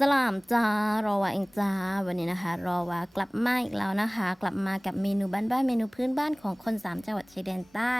สลามจ้ารอวาเองจ้าวันนี้นะคะ รอวากลับมาอีกแล้วนะคะ กลับมากับเมนูบ้านๆเมนูพื้นบ้านของคนสามจังหวัดชายแดนใต้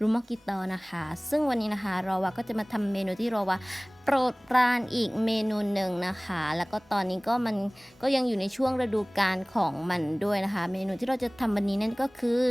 รูมอกิโตนะคะ ซึ่งวันนี้นะคะ รอวาก็จะมาทำเมนูที่รอวา โปรดปรานอีกเมนูหนึ่งนะคะ แล้วก็ตอนนี้ก็มันก็ยังอยู่ในช่วงฤดูกาลของมันด้วยนะคะ เมนูที่เราจะทำวันนี้นั่นก็คือ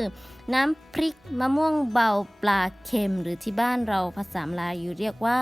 น้ำพริกมะม่วงเบาปลาเค็ม หรือที่บ้านเราภาษาลาวอยู่เรียกว่า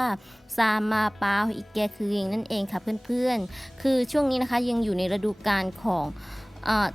ซามาปาอีกแกคือเองนั่นเองค่ะเพื่อนๆ คือช่วงนี้นะคะยังอยู่ในฤดูกาลของ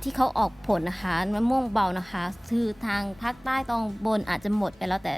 ที่เขาออกผลนะคะมะม่วงเบานะคะ คือทางภาคใต้ตอนบนอาจจะหมดไปแล้วแต่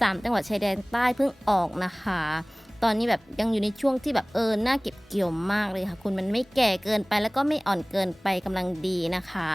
สามจังหวัดชายแดนใต้เพิ่งออกนะคะ ตอนนี้แบบยังอยู่ในช่วงที่แบบเออน่าเก็บเกี่ยวมากเลยค่ะ คุณมันไม่แก่เกินไปแล้วก็ไม่อ่อนเกินไปกำลังดีนะคะ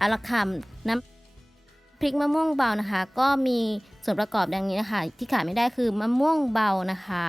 อาละค่ะน้ำพริกมะม่วงเบานะคะ ก็มีส่วนประกอบดังนี้นะคะ ที่ขาดไม่ได้คือมะม่วงเบานะคะ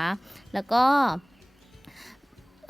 แล้วก็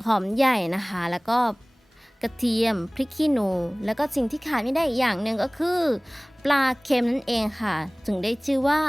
หอมใหญ่นะคะแล้วก็ กระเทียม พริกขี้หนู แล้วก็สิ่งที่ขาดไม่ได้อีกอย่างหนึ่งก็คือ ปลาเค็มนั่นเองค่ะ ถึงได้ชื่อว่า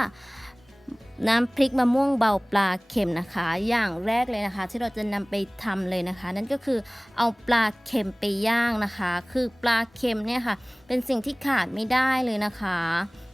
น้ำพริกมะม่วงเบาปลาเค็มนะคะ อย่างแรกเลยนะคะ ที่เราจะนำไปทำเลยนะคะ นั่นก็คือเอาปลาเค็มไปย่างนะคะ คือปลาเค็มเนี่ยค่ะ เป็นสิ่งที่ขาดไม่ได้เลยนะคะ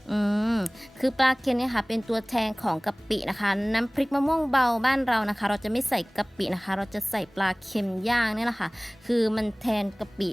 อืมคือปลาเค็มเนี่ยค่ะเป็นตัวแทนของกะปินะคะ น้ำพริกมะม่วงเบาบ้านเรานะคะ เราจะไม่ใส่กะปินะคะ เราจะใส่ปลาเค็มย่างเนี่ยแหละค่ะ คือมันแทนกะปิ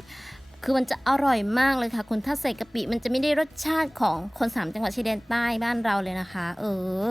คือมันจะอร่อยมากเลยค่ะ คุณถ้าใส่กะปิมันจะไม่ได้รสชาติของคนสามจังหวัดชายแดนใต้บ้านเราเลยนะคะ เออ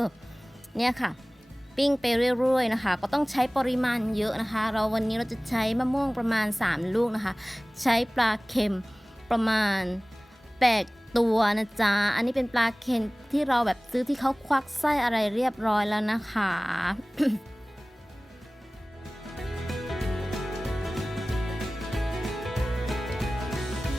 เนี่ยค่ะ ปิ้งไปเรื่อยๆนะคะ ก็ต้องใช้ปริมาณเยอะนะคะ เราวันนี้เราจะใช้มะม่วงประมาณ 3 ลูกนะคะ ใช้ปลาเค็มประมาณ8 ตัวนะจ๊ะ อันนี้เป็นปลาเค็มที่เราแบบซื้อที่เขาควักไส้อะไรเรียบร้อยแล้วนะคะ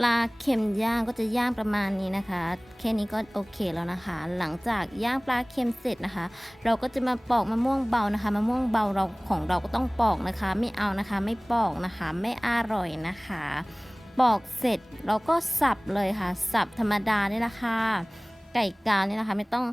ปลาเค็มย่างก็จะย่างประมาณนี้นะคะ แค่นี้ก็โอเคแล้วนะคะ หลังจากย่างปลาเค็มเสร็จนะคะ เราก็จะมาปอกมะม่วงเบานะคะมะม่วงเบาเราของเราก็ต้องปอกนะคะ ไม่เอานะคะ ไม่ปอกนะคะ ไม่อร่อยนะคะ ปอกเสร็จเราก็สับเลยค่ะ สับธรรมดานี่แหละค่ะไก่กาวนี่นะคะไม่ต้อง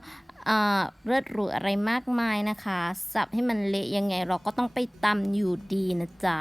เอ่อเลือดหรูอะไรมากมายนะคะ สับให้มันเละยังไงเราก็ต้องไปตำอยู่ดีนะจ๊ะ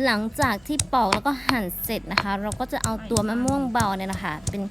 หลังจากที่ปอกแล้วก็หั่นเสร็จนะคะ เราก็จะเอาตัวมะม่วงเบาเนี่ยนะคะ เป็น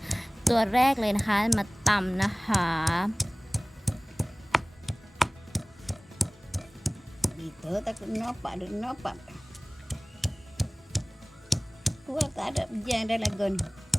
ตัวแรกเลยนะคะ มาตำนะคะ Itu tak nopak ada nopak. Kuat tak ada jang ada lagun. Aduh.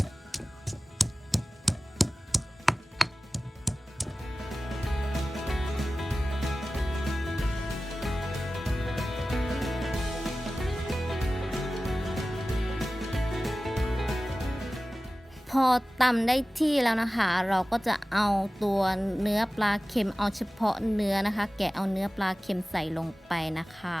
ตำได้ที่แล้วนะคะ เราก็จะเอาตัวเนื้อปลาเค็มเอาเฉพาะเนื้อนะคะ แกะเอาเนื้อปลาเค็มใส่ลงไปนะคะ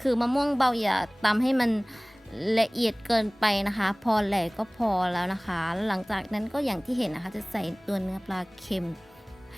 คือมะม่วงเบาอย่าตำให้มันละเอียดเกินไปนะคะ พอแหลกก็พอแล้วนะคะ หลังจากนั้นก็อย่างที่เห็นนะคะ จะใส่ตัวเนื้อปลาเค็ม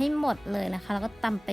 ให้หมดเลยนะคะ แล้วก็ตำไป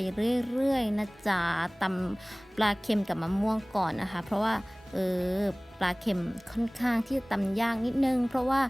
เรื่อยๆนะจ๊ะตำปลาเค็มกับมะม่วงก่อนนะคะ เพราะว่าเออปลาเค็มค่อนข้างที่จะตำยากนิดนึง เพราะว่า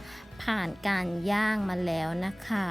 ผ่านการย่างมาแล้วนะคะ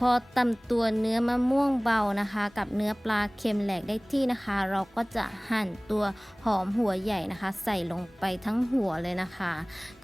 พอตำตัวเนื้อมะม่วงเบานะคะ กับเนื้อปลาเค็มแหลกได้ที่นะคะ เราก็จะหั่นตัวหอมหัวใหญ่นะคะ ใส่ลงไปทั้งหัวเลยนะคะ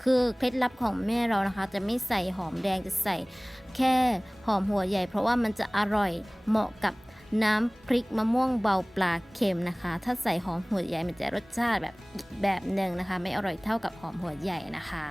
คือเคล็ดลับของแม่เรานะคะ จะไม่ใส่หอมแดงจะใส่แค่หอมหัวใหญ่ เพราะว่ามันจะอร่อยเหมาะกับน้ำพริกมะม่วงเบาปลาเค็มนะคะ ถ้าใส่หอมหัวใหญ่มันจะรสชาติแบบอีกแบบหนึ่งนะคะ ไม่อร่อยเท่ากับหอมหัวใหญ่นะคะ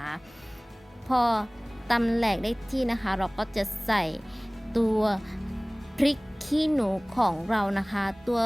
พอตำแหลกได้ที่นะคะ เราก็จะใส่ ตัวพริกขี้หนูของเรานะคะ ตัว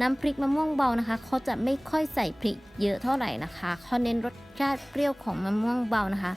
น้ำพริกมะม่วงเบานะคะเขาจะไม่ค่อยใส่พริกเยอะเท่าไหร่นะคะเขาเน้นรสชาติเปรี้ยวของมะม่วงเบานะคะ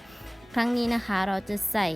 ครั้งนี้นะคะเราจะใส่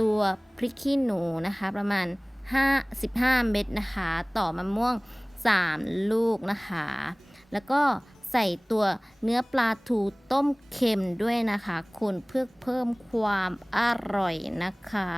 ตัวพริกขี้หนูนะคะ ประมาณ 5 15 เม็ดนะคะ ต่อมะม่วง 3 ลูกนะคะ แล้วก็ ใส่ตัวเนื้อปลาทูต้มเค็มด้วยนะคะคุณเพื่อเพิ่มความอร่อยนะคะ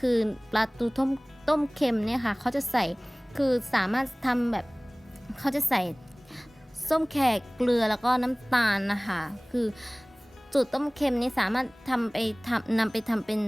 คือปลาทูต้มต้มเค็มเนี่ยค่ะเขาจะใส่คือสามารถทำแบบเขาจะใส่ส้มแขกเกลือแล้วก็น้ำตาลนะคะ คือสูตรต้มเค็มนี้สามารถทำไปทำนำไปทำเป็น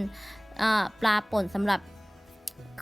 ปลาป่นสำหรับ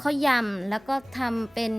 ข้าวยำแล้วก็ทำเป็น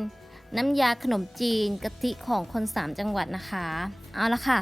น้ำยาขนมจีนกะทิของคนสามจังหวัดนะคะ เอาละค่ะ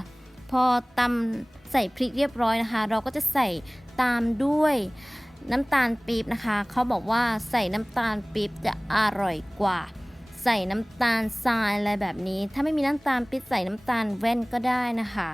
พอตำใส่พริกเรียบร้อยนะคะ เราก็จะใส่ตามด้วยน้ำตาลปี๊บนะคะ เขาบอกว่าใส่น้ำตาลปี๊บจะอร่อยกว่า ใส่น้ำตาลทรายอะไรแบบนี้ ถ้าไม่มีน้ำตาลปี๊บใส่น้ำตาลแว่นก็ได้นะคะ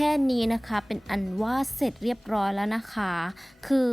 แค่นี้นะคะ เป็นอันว่าเสร็จเรียบร้อยแล้วนะคะ คือ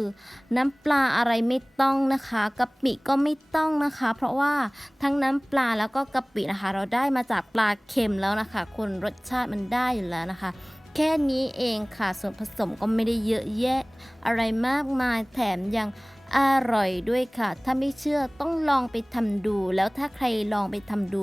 น้ำปลาอะไรไม่ต้องนะคะกะปิก็ไม่ต้องนะคะ เพราะว่าทั้งน้ำปลาแล้วก็กะปินะคะ เราได้มาจากปลาเค็มแล้วนะคะคุณรสชาติมันได้อยู่แล้วนะคะแค่นี้เองค่ะ ส่วนผสมก็ไม่ได้เยอะแยะ อะไรมากมายแถมยังอร่อยด้วยค่ะ ถ้าไม่เชื่อต้องลองไปทำดู แล้วถ้าใครลองไปทำดู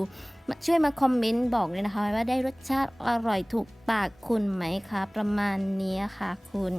ช่วยมาคอมเมนต์บอกเลยนะคะ ว่าได้รสชาติอร่อยถูกปากคุณไหมคะประมาณนี้ค่ะคุณ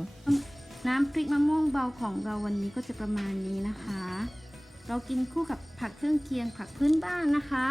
น้ำพริกมะม่วงเบาของเราวันนี้ก็จะประมาณนี้นะคะ เรากินคู่กับผักเครื่องเคียงผักพื้นบ้านนะคะ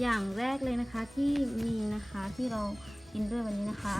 อย่างแรกเลยนะคะที่มีนะคะที่เรากินด้วยวันนี้นะคะ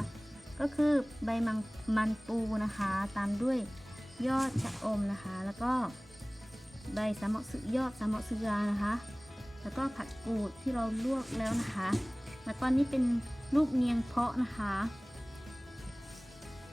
ก็คือใบมังมันปูนะคะ ตามด้วยยอดชะอมนะคะ แล้วก็ใบสามะสึยอดสามะสึยานะคะ แล้วก็ผักกูดที่เราลวกแล้วนะคะ แล้วก็นี่เป็นลูกเนียงเพาะนะคะ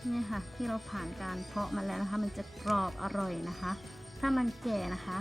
นี่ค่ะที่เราผ่านการเพาะมาแล้วนะคะ มันจะกรอบอร่อยนะคะ ถ้ามันแก่นะคะ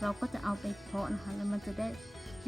เราก็จะเอาไปเพาะนะคะ แล้วมันจะได้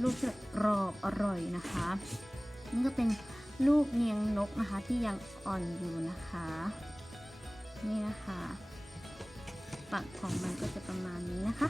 ลูกที่กรอบอร่อยนะคะ นี่ก็เป็นลูกเนียงนกนะคะที่ยังอ่อนอยู่นะคะ นี่นะคะ ปักของมันก็จะประมาณนี้นะคะ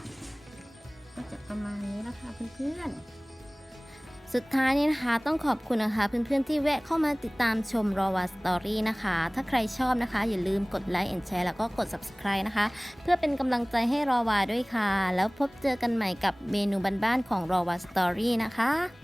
ก็จะประมาณนี้นะคะเพื่อนๆ สุดท้ายนี้นะคะ ต้องขอบคุณนะคะเพื่อนๆที่แวะเข้ามาติดตามชมรอวาสตอรี่นะคะ ถ้าใครชอบนะคะ อย่าลืมกดไลค์แอนแชร์แล้วก็กด subscribe นะคะ เพื่อเป็นกำลังใจให้รอวาด้วยค่ะ แล้วพบเจอกันใหม่กับเมนูบ้านๆของรอวาสตอรี่นะคะ